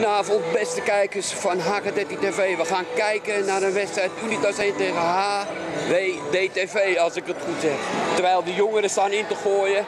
Goedenavond, beste kijkers van HK13 TV. We gaan kijken naar een wedstrijd Unitas 1 tegen HWDTV, als ik het goed zeg. Terwijl de jongeren staan in te gooien.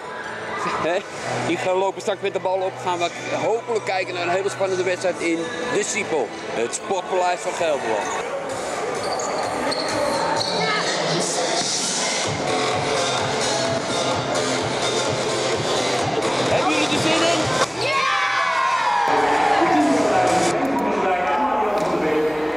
Die gaan lopen straks met de bal op. Gaan we hopelijk kijken naar een hele spannende wedstrijd in de Siepel. Het Sportpaleis van Gelderland.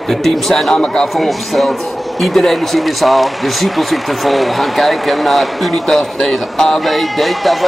De teams zijn aan elkaar voorgesteld. Iedereen is in de zaal. De ziepel zit er vol. We gaan kijken naar Unitas tegen AWDTV.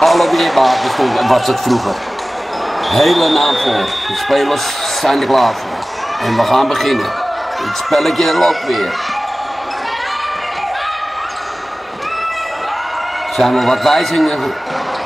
Alle weerbaar bestonden was het vroeger. Hele naam vol. De spelers zijn er klaar voor. En we gaan beginnen. Het spelletje loopt weer. Er zijn wel wat wijzigingen,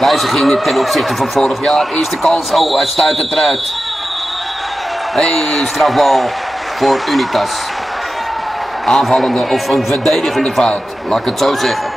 wijzigingen ten opzichte van vorig jaar. Eerste kans. Oh, hij stuit het eruit. Hey, strafbal voor Unitas. Aanvallende of een verdedigende fout, laat ik het zo zeggen.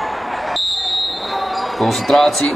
Concentratie.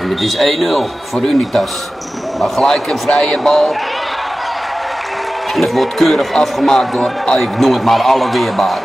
En het is 1-0 voor Unitas. Maar gelijk een vrije bal. En het wordt keurig afgemaakt door, ah, ik noem het maar alle weerbare.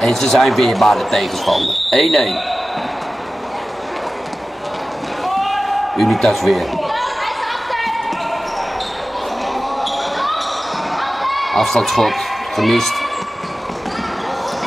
En ze zijn weerbare tegenstander. 1-1. Unitas weer. Afstandsschot, gemist.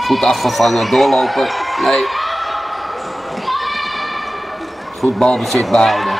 Goed afgevangen, doorlopen. Nee. Goed balbezit behouden.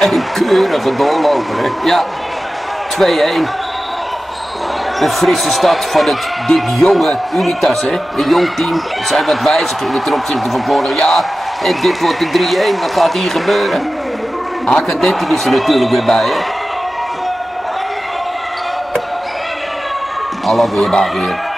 Een keurige doorloper, hè? Ja. 2-1. Een frisse start van dit jonge Unitas, hè? Een jong team. Er zijn wat wijzigingen ten opzichte van vorig jaar. En dit wordt de 3-1. Wat gaat hier gebeuren? AK-13 is er natuurlijk weer bij, hè? Alle weerbaar weer.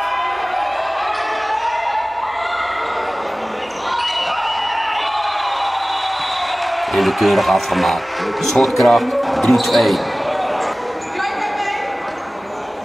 En de keurig afgemaakt. Schotkracht 3-2.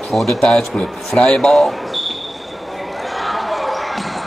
Voor de tijdsclub. Vrije bal.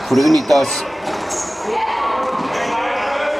Voor Unitas.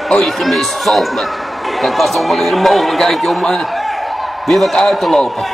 Oh, je gemist. Zolder. Dat was toch wel weer een mogelijkheid om uh, weer wat uit te lopen.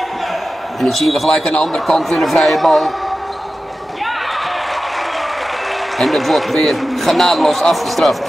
En dan zien we gelijk aan de andere kant weer een vrije bal. En dat wordt weer genadeloos afgestraft.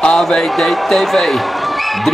AWD-TV. 3-3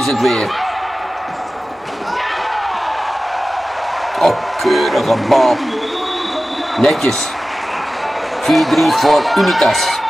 is het weer. Oh, keurige bal. Netjes. 4-3 voor Unitas.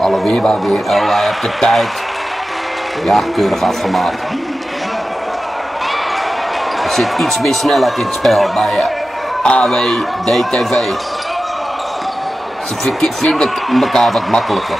Alle weerbaar weer. Oh, hij heeft de tijd. Ja, keurig afgemaakt. Er zit iets meer snelheid in het spel bij AWDTV. Ze vinden elkaar wat makkelijker.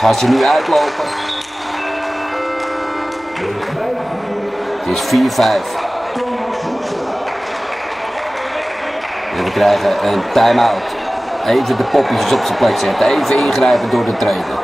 Gaan ze nu uitlopen? En we krijgen een time-out. Even de poppies op zijn plek zetten. Even ingrijpen door de trainer.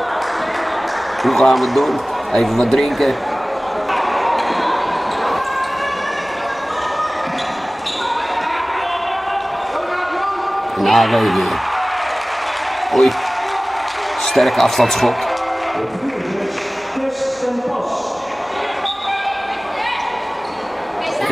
Hoe gaan we het doen? Even wat drinken. Een AW weer. Oei. Sterke afstandsschot.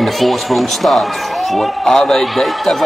En de voorsprong staat voor AWD TV.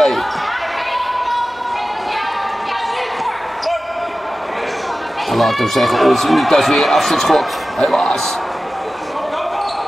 En laten we zeggen, ons Unitas weer afstandsschot. Helaas.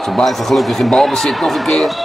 Ze blijven gelukkig in balbezit nog een keer.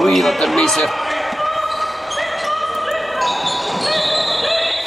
Oei, wat een misser.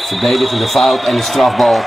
Verdedigende fout en een strafbal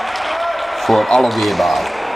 voor alle weerbaar.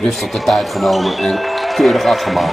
Rustig de tijd genomen en keurig afgemaakt.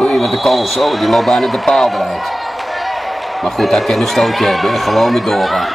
Oei, met de kans. Oh, die loopt bijna de paal eruit. Maar goed, hij kan een stootje hebben en gewoon weer doorgaan.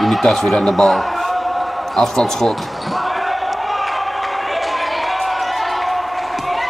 Unitas weer aan de bal. Afstandsschot.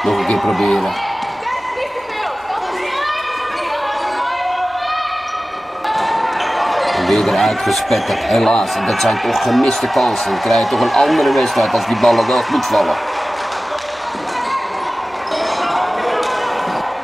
Nog een keer proberen. Weer eruit helaas. Dat zijn toch gemiste kansen. Dan krijg je toch een andere wedstrijd als die ballen wel goed vallen.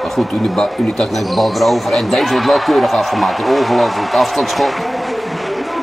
Maar goed, Unitas neemt de bal weer over. En deze wordt wel keurig afgemaakt. Een ongelooflijk afstandsschot.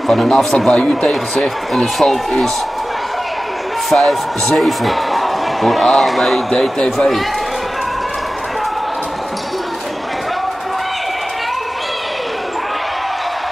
Van een afstand waar u tegen zegt. En de stand is 5-7 voor AWDTV.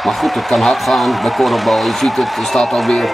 Maar goed, het kan hard gaan bij korfbal. Je ziet het, er staat alweer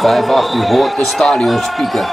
5-8. U hoort de stadionspeaker.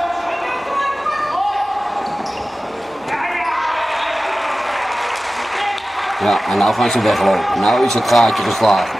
Ja, en nou gaan ze weglopen. Nou is het gaatje geslagen.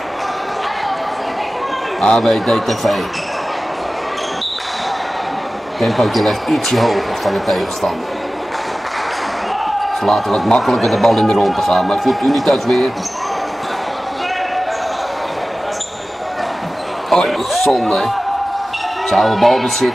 AWDTV. Tempootje ligt ietsje hoger van de tegenstander. Ze laten wat makkelijker de bal in de rond gaan. Maar goed, Unitas weer. Oh, zonde. Zou balbezit.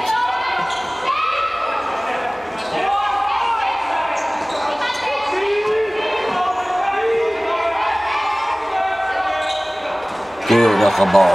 Keurige bal.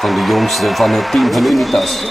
Van de jongste van het team van Unitas.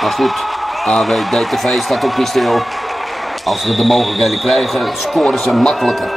Maar goed, AWDTV staat ook niet stil. Als we de mogelijkheden krijgen, scoren ze makkelijker.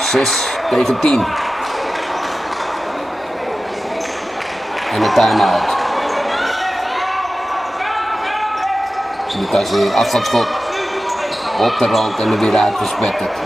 6 tegen 10. En de time-out. Lucas weer afstandsschot. Op de rand en er weer uitgespetterd.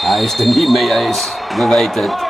Hij is er niet mee eens. We weten het.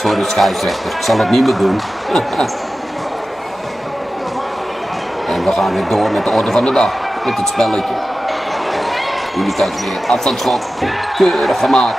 Voor de scheidsrechter. Ik zal het niet meer doen. en we gaan weer door met de orde van de dag. Met het spelletje. Jullie kijken weer afstandsschot. Keurig gemaakt.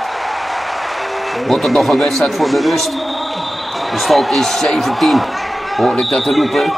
Wordt het nog een wedstrijd voor de rust? De stand is 17. Hoor ik dat te roepen?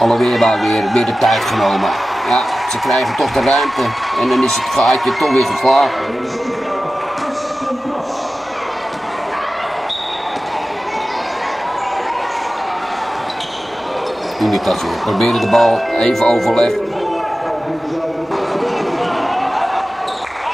Alle weerbaar weer, weer de tijd genomen. Ja, ze krijgen toch de ruimte. En dan is het gaatje toch weer geslagen. Unitas weer. Proberen de bal even overleg.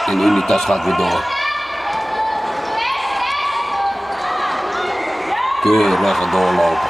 En Unitas gaat weer door. Keurig doorlopen.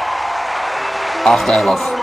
8-11.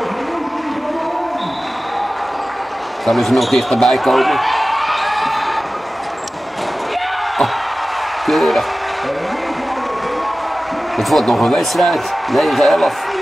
Zullen ze nog dichterbij komen? Oh, keurig. Het wordt nog een wedstrijd. 9-11.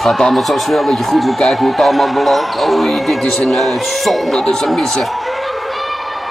gaat allemaal zo snel dat je goed wil kijken hoe het allemaal beloopt. Oei, dit is een uh, zonde, dit is een misser.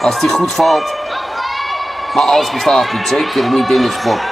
Als die goed valt. Maar alles bestaat niet, zeker niet in de sport.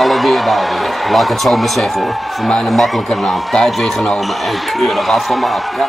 Alle weerbouw weer. Laat ik het zo maar zeggen hoor. Voor mij een makkelijker naam. Tijd weer genomen en keurig afgemaakt. Ja.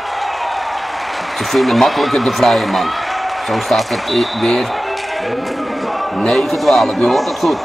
Ze vinden makkelijker de vrije man. Zo staat het weer 9-12. Je hoort het goed.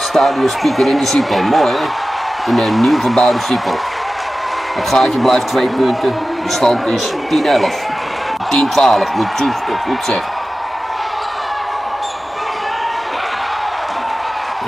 Stadion speaker in de Siepel. Mooi hè? In een nieuw verbouwde Siepel. Het gaatje blijft twee punten. De stand is 10-11. 10-12 moet je goed zeggen.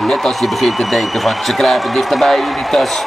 Net als je begint te denken van ze kruipen dichterbij in die tas,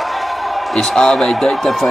is AWD-TV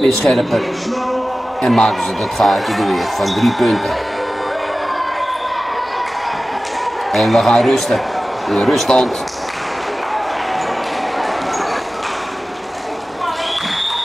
weer scherper. En maken ze dat gaatje er weer van drie punten. En we gaan rusten. De ruststand.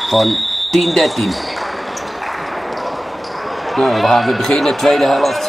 Van 10-13. Nou, we gaan weer beginnen, tweede helft.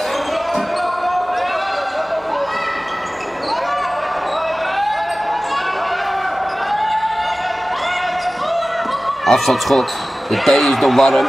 Afstandsschot. De thee is nog warm.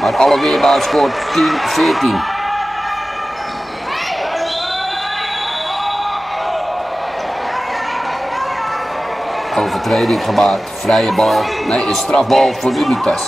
Maar alle weerbouw scoort 10-14. Overtreding gemaakt. Vrije bal. Nee, een strafbal voor Unitas.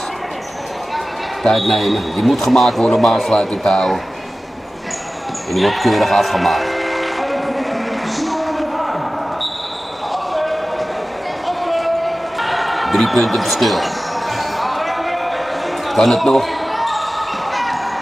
Tijd nemen. Die moet gemaakt worden om aansluiting te houden. En die wordt keurig afgemaakt. Drie punten verschil. Kan het nog?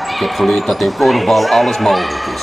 Ik heb geleerd dat in korfbal alles mogelijk is.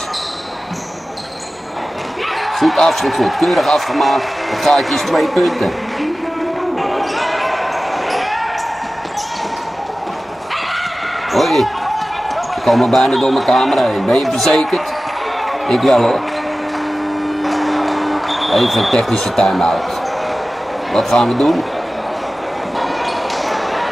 Goed goed. Keurig afgemaakt. Het gaatje is twee punten. Hoi. We komen bijna door mijn camera. Ben je verzekerd? Ik wel hoor. Even een technische time-out. Wat gaan we doen?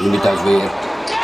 Unitas weer.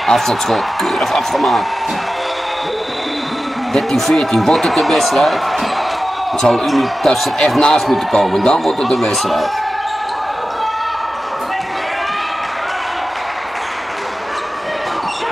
Afstandsschot. Keurig afgemaakt. 13-14. Wordt het een wedstrijd? Dan zal Unitas er echt naast moeten komen. Dan wordt het een wedstrijd.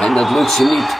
En dat lukt ze niet.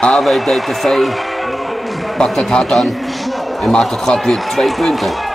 AWDTV pakt het hard aan en maakt het gat weer twee punten.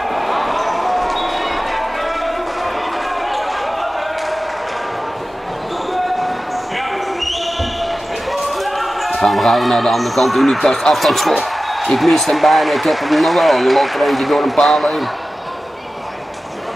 Gaan we naar de andere kant. Unitas afstandsschot. Ik mis hem bijna. Ik heb hem nog wel. Er loopt er eentje door een paal heen.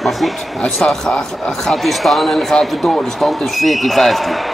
Maar goed, hij staat, gaat weer staan en dan gaat weer door. De stand is 14-15.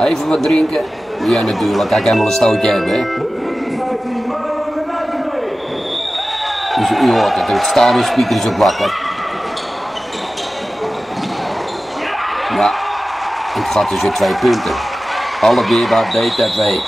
Even wat drinken. Ja natuurlijk, kijk helemaal een stootje hebben. Hè. Dus u hoort het, het stadionspeaker is ook wakker. Ja, het gaat dus weer twee punten. Alle weerbaar DTV.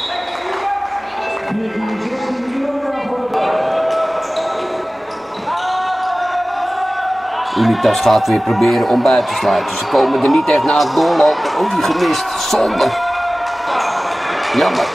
Unitas gaat weer proberen om bij te sluiten. Ze komen er niet echt na het doorlopen. Oh, die gemist. Zonde. Jammer.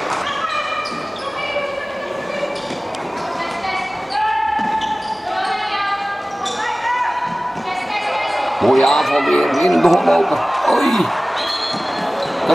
Mooie aanval weer. Weer een doorloper. Oei.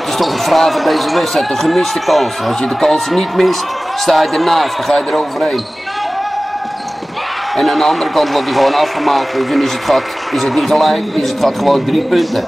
Dat is toch een vraag van deze wedstrijd. Een gemiste kans. Als je de kansen niet mist, sta je ernaast. Dan ga je er overheen. En aan de andere kant wordt hij gewoon afgemaakt. Dan is het, gat, is het niet gelijk, is het gat gewoon drie punten.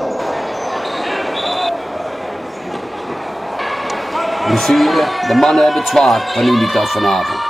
Blessure, de mannen hebben het zwaar van Unitas vanavond.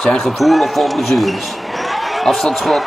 Zijn gevoelig voor blessures. Afstandsschot.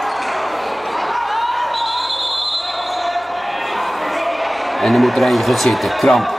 En er moet er eentje gaan zitten, kramp.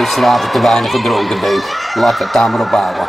Gisteravond te weinig gedronken, ik. Laat het daar maar op houden.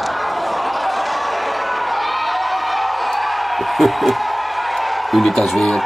Unitas weer.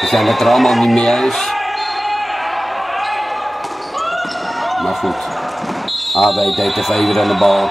We zijn het er allemaal niet mee eens. Maar goed. AW DTV weer aan de bal.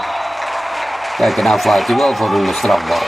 Kijk, en nou fluit hij wel voor een strafbal.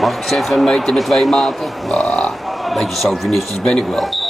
Mag ik zeggen, een meter met twee maten? Ah, een beetje chauvinistisch ben ik wel.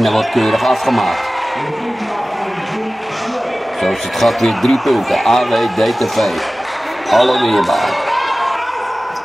En dan wordt keurig afgemaakt. Zo is het gat weer drie punten. AW, DTV. Alle weerbaar.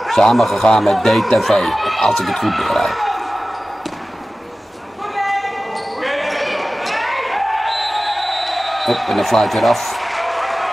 Samengegaan met DTV. Als ik het goed begrijp. En dan fluit weer af.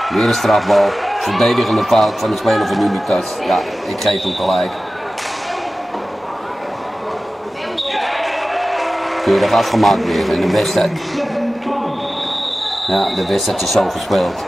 Weer een strafbal. Verdedigende fout van de speler van Unitas. Ja, ik geef hem gelijk. Keurig afgemaakt weer in de wedstrijd. Ja, de wedstrijd is zo gespeeld.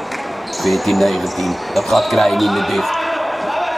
14, 19. Dat gaat krijgen niet meer dicht.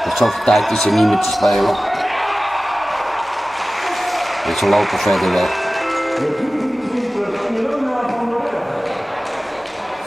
Met zoveel tijd is er niet meer te spelen. En ze lopen verder weg.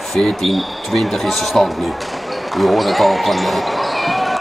14, 20 is de stand nu. U hoort het al van de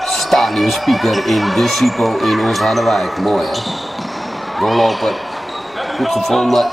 stadionspeaker in de Sipo in ons Harderwijk. Mooi hè. Doorloper. Goed gevonden.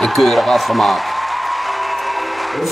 En keurig afgemaakt. 15-20.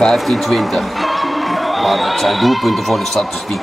Maar dat zijn doelpunten voor de statistiek.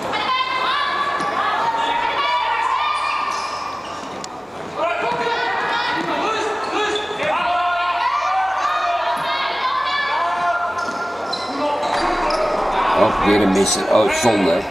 Oh, weer een misser. Oh, zonde.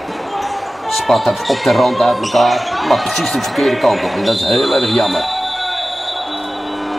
Spat op de rand uit elkaar. Maar precies de verkeerde kant op. En dat is heel erg jammer.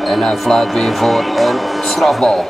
En hij fluit weer voor een strafbal.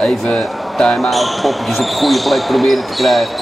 Even time-out, poppetjes op de goede plek proberen te krijgen.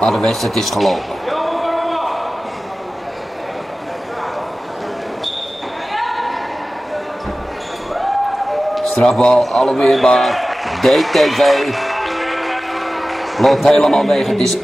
Maar de wedstrijd is gelopen. Strafbal, alweerbaar. DTV loopt helemaal weg. Het is 21-15.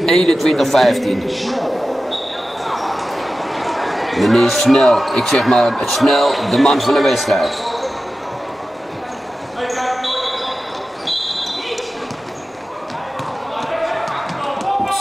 Meneer Snel, ik zeg maar snel de man van de wedstrijd.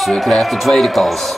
Ze krijgt de tweede kans.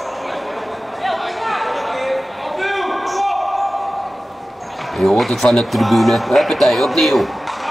Je hoort het van de tribune. Huppatee, opnieuw.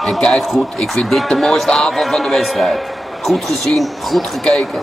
En kijk goed, ik vind dit de mooiste avond van de wedstrijd. Goed gezien, goed gekeken.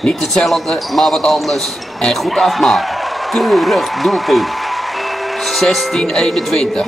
Niet hetzelfde, maar wat anders. En goed afmaken. Keurig doelpunt. 16-21.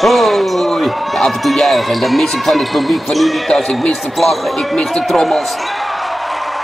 Hoi. Af en toe juichen. En dat mis ik van het publiek van Unitas. Ik mis de vlaggen, ik mis de trommels.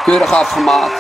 Keurig afgemaakt.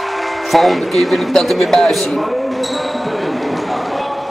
Volgende keer wil ik dat er weer bij zien.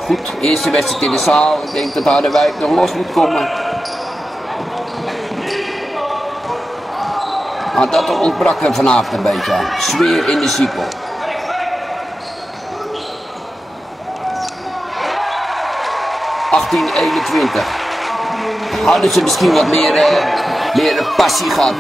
Goed, eerste wedstrijd in de zaal. Ik denk dat Harderwijk nog los moet komen. Maar dat ontbrak er vanavond een beetje aan. Sfeer in de Hadden ze misschien wat meer, uh, meer passie gehad.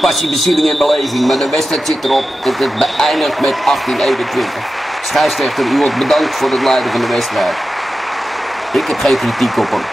Passie, bezieling en beleving. Maar de wedstrijd zit erop dat het beëindigt met 1821. Scheidsrechter, u wordt bedankt voor het leiden van de wedstrijd. Ik heb geen kritiek op hem.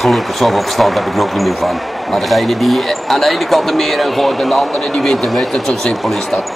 Gelukkig zoveel verstand heb ik nog niet meer van. Maar degene die aan de ene kant de meer en gooit en de andere die wint de wedstrijd, zo simpel is dat.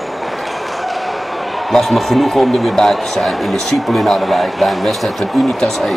Was me genoeg om er weer bij te zijn in de Siepel in Harderwijk bij een wedstrijd van Unitas 1.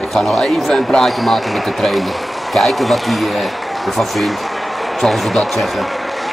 Ik ga nog even een praatje maken met de trainer. Kijken wat hij uh, ervan vindt. Zoals we dat zeggen.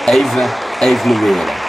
Even evalueren.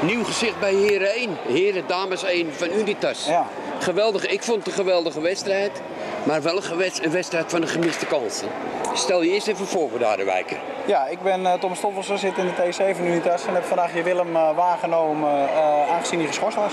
Nieuw gezicht bij Heren 1. Heren Dames 1 van Unitas. Ja. Geweldig. Ik vond het een geweldige wedstrijd. Maar wel een wedstrijd van een gemiste kansen. Stel je eerst even voor voor de Harderwijker. Ja, ik ben uh, Tom Stoffelsen, zit in de T7 Unitas en heb vandaag je Willem uh, waargenomen uh, aangezien hij geschorst was.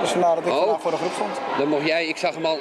Dus vandaar dat ik oh. vandaag voor de groep stond. Dan mocht jij, ik zag hem al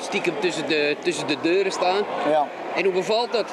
stiekem tussen de, tussen de deuren staan. Ja. En hoe bevalt dat?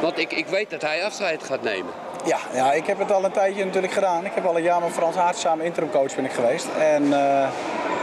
Want ik, ik weet dat hij afscheid gaat nemen. Ja, ja, ik heb het al een tijdje natuurlijk gedaan. Ik heb al een jaar met Frans Haart samen interimcoach ben ik geweest. En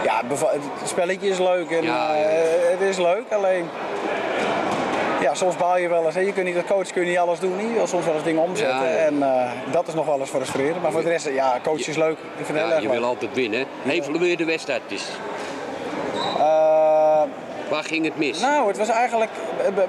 ja, het spelletje is leuk en ja, het is leuk. Alleen ja, soms baal je wel eens. Hè. Je kunt niet als coach kun je niet alles doen. Je wil soms wel eens dingen omzetten. En uh, dat is nog wel eens frustrerend. Maar voor de rest, ja, coach is leuk. Ik vind het heel erg je wil altijd winnen. Evalueer de wedstrijd dus. Uh, Waar ging het mis? Nou, het was eigenlijk.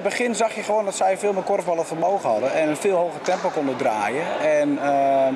begin zag je gewoon dat zij veel meer korfballen vermogen hadden. En een veel hoger tempo konden draaien. En. Uh,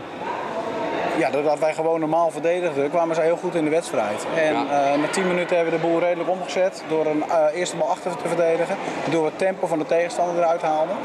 ja, doordat wij gewoon normaal verdedigden, kwamen zij heel goed in de wedstrijd. En ja. uh, na 10 minuten hebben we de boel redelijk omgezet door een uh, eerste bal achter te verdedigen. Door het tempo van de tegenstander eruit haalden.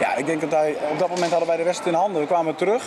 Ja, ik denk dat wij, op dat moment hadden wij de wedstrijd in handen. We kwamen terug.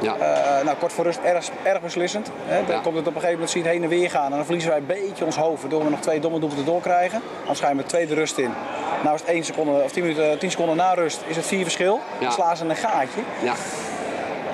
Ja. Uh, nou, kort voor rust erg, erg beslissend. Hè. Dan ja. komt het op een gegeven moment ziet heen en weer gaan. En dan verliezen wij een beetje ons hoofd. Waardoor we nog twee domme doelpunten doorkrijgen. Dan gaan we met tweede rust in. Nou is het 1 seconde, of 10, minuten, 10 seconden na rust is het vier verschil. Ja. Dan slaan ze een gaatje. Ja.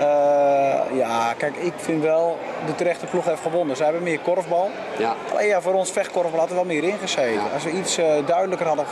Uh, ja, kijk, ik vind wel de terechte ploeg heeft gewonnen. Ze hebben meer korfbal. Ja. Alleen ja, voor ons vechtkorfbal had er wel meer ingezeten. Ja. Als we iets uh, duidelijker hadden,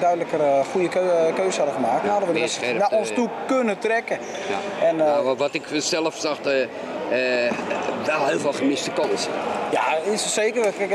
duidelijker uh, goede keu keuze hadden gemaakt, ja, hadden we naar ons toe kunnen trekken. Ja. En, nou, wat ik zelf zag, wel heel veel gemiste kansen. Ja, is zeker. Kijk,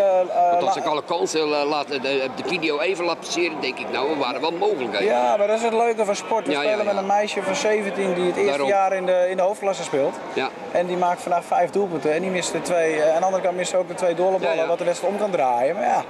Want als ik alle kansen laat, de, de, video even laat passeren, denk ik nou, we waren wel mogelijkheden. Ja, maar dat is het leuke van sport. We spelen met een meisje van 17 die het eerste Daarom. jaar in de, in de hoofdklasse speelt. Ja. En die maakt vandaag vijf doelpunten. En die mist de twee. En aan de andere kant mist ze ook de twee doorballen ja, ja. wat de wedstrijd om kan draaien. Maar ja,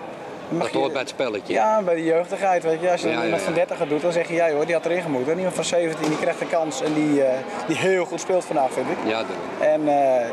dat hoort bij het spelletje. Ja, bij de jeugdigheid. Weet je. Als je ja, iemand van 30 doet, dan zeg je jij hoor, die had erin gemoeten. En iemand van 17 die krijgt een kans en die, uh, die heel goed speelt vandaag, vind ik. Ja, dat. En uh,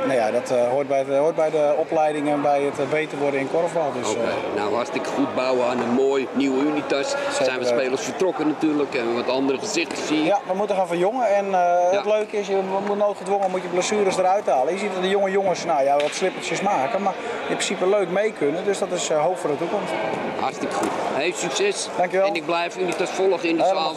nou ja, dat uh, hoort, bij de, hoort bij de opleiding en bij het beter worden in korfbal. Dus, okay. nou, hartstikke goed bouwen aan een mooi nieuwe Unitas. Zijn we spelers vertrokken natuurlijk en wat andere gezichten zien. Ja, we moeten gaan verjongen. En het leuke is, je moet noodgedwongen moet je blessures eruit halen. Je ziet dat de jonge jongens nou ja, wat slippertjes maken, maar in principe leuk mee kunnen. Dus dat is hoop voor de toekomst. Hartstikke goed. Hey, succes. Dankjewel. En ik blijf jullie tot volgen in de zaal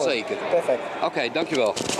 zeker. Perfect. Oké, okay, dankjewel. Dank